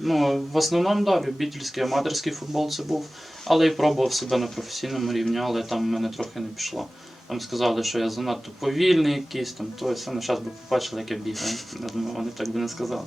Ну, в основному, да, любительський, аматорський футбол це був, але і пробував себе на професійному рівні, але там в мене трохи не пішло. Там сказали, що я занадто повільний якийсь, там то все, ну зараз би побачили, як я бігаю. Я думаю, вони так би не сказали.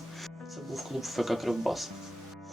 Це був клуб ФК Кривбас.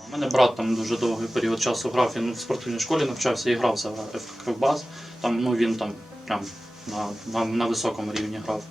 У мене брат там дуже довгий період часу грав, він в спортивній школі навчався і грав за ФК Кривбас. Там, ну, він там прям на, на, на високому рівні грав.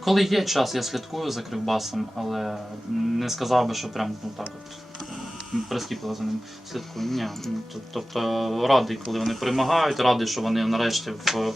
Коли є час, я слідкую за Кривбасом, але не сказав би, що прям ну так от прискіпливо за ним слідкую. Ні. Тобто радий, коли вони перемагають, радий, що вони нарешті в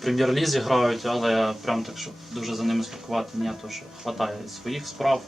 прем'єр-лізі грають, але прям так, щоб дуже за ними слідкувати, ні, то що хватає своїх справ.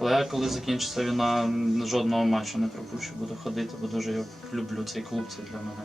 Але коли закінчиться війна, жодного матчу не пропущу, буду ходити, бо дуже його люблю цей клуб, це для мене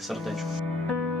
сердечко.